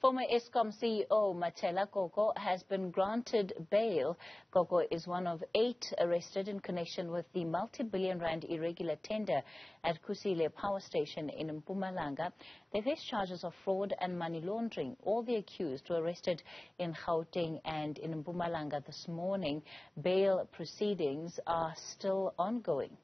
Former Eskom CEO Matshela Koko has been granted bail. Koko is one of eight arrested in connection with the multi-billion rand irregular tender at Kusile Power Station in Mpumalanga. They face charges of fraud and money laundering. All the accused were arrested in Gauteng and in Mpumalanga this morning. Bail proceedings are still ongoing.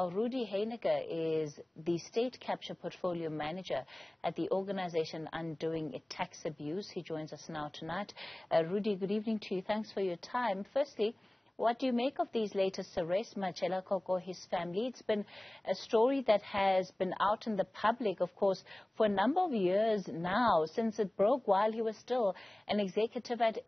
Well, Rudie Heyneke is the state capture portfolio manager at the organization Undoing Tax Abuse. He joins us now tonight. Uh, Rudie, good evening to you. Thanks for your time. Firstly, what do you make of these latest arrests, Matshela Koko, his family? It's been a story that has been out in the public, of course, for a number of years now, since it broke while he was still an executive at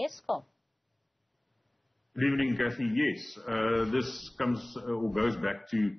Eskom. Good evening, Kathy. Yes, uh, this comes uh, or goes back to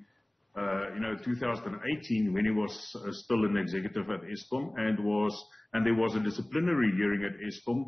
Uh, 2018 when he was uh, still an executive at was, and there was a disciplinary hearing at Eskom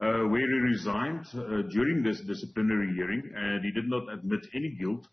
uh, where he resigned uh, during this disciplinary hearing and he did not admit any guilt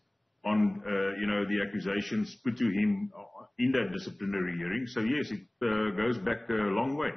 on, uh, you know, the accusations put to him in that disciplinary hearing. So yes, it goes back a long way.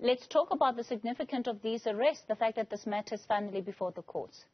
Let's talk about the significance of these arrests, the fact that this matter is finally before the courts.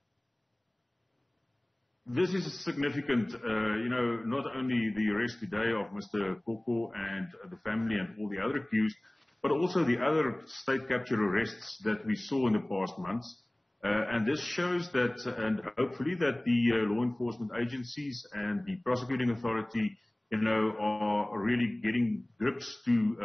This is significant, uh, you know, not only the arrest today of Mr. Koko and the family and all the other accused, but also the other state capture arrests that we saw in the past months. Uh, and this shows that, and hopefully that the uh, law enforcement agencies and the prosecuting authority, you know, are really getting grips to,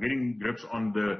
getting grips on the,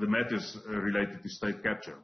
the matters related to state capture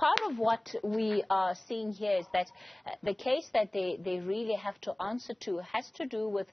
part of what we are seeing here is that uh, the case that they, they really have to answer to has to do with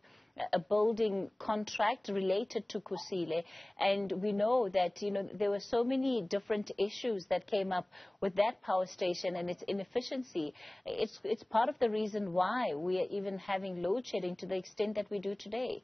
a building contract related to Kusile. And we know that, you know, there were so many different issues that came up with that power station and its inefficiency. It's, it's part of the reason why we are even having load shedding to the extent that we do today.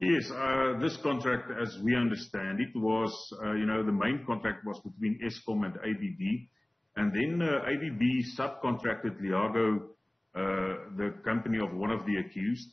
Yes. Uh, this contract, as we understand it, was, uh, you know, the main contract was between Eskom and ABB. and Then uh, ABB subcontracted Liago, the company of one of the accused.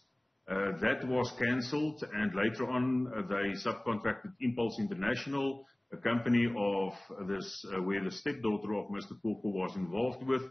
That was canceled, and later on, they subcontracted Impulse International, a company of this, where the stepdaughter of Mr. Koko was involved with.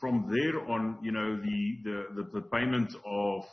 From there on, you know, the payment of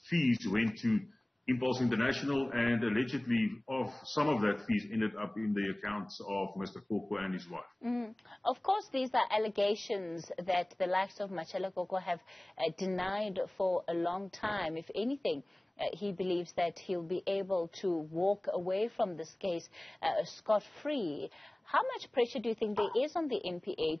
fees went to Impulse International, and allegedly of some of that fees ended up in the accounts of Mr. Koko and his wife. Mm. Of course, these are allegations that the likes of Matshela Koko have uh, denied for a long time. If anything, uh, he believes that he'll be able to walk away from this case uh, scot-free. How much pressure do you think there is on the NPA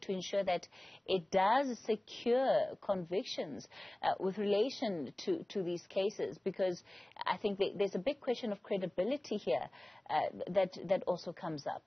to ensure that it does secure convictions uh, with relation to, to these cases? Because I think there's a big question of credibility here uh, that, that also comes up.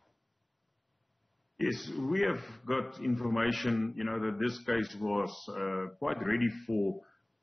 Yes, we have got information, you know, that this case was uh, quite ready for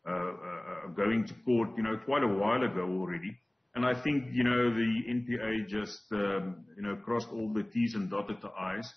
uh, uh, going to court, you know, quite a while ago already. And I think, you know, the NPA just, um, you know, crossed all the T's and dotted the I's.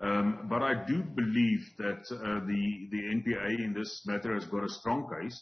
Um, but I do believe that uh, the the NPA in this matter has got a strong case.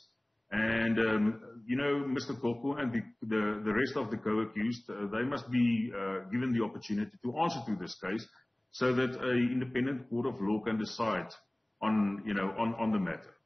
And, um, you know, Mr. Koko and the, the, rest of the co-accused, uh, they must be uh, given the opportunity to answer to this case so that an independent court of law can decide on, you know, on, on the matter.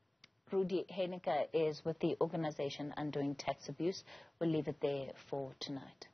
Rudie Heyneke is with the organization Undoing Tax Abuse. We'll leave it there for tonight.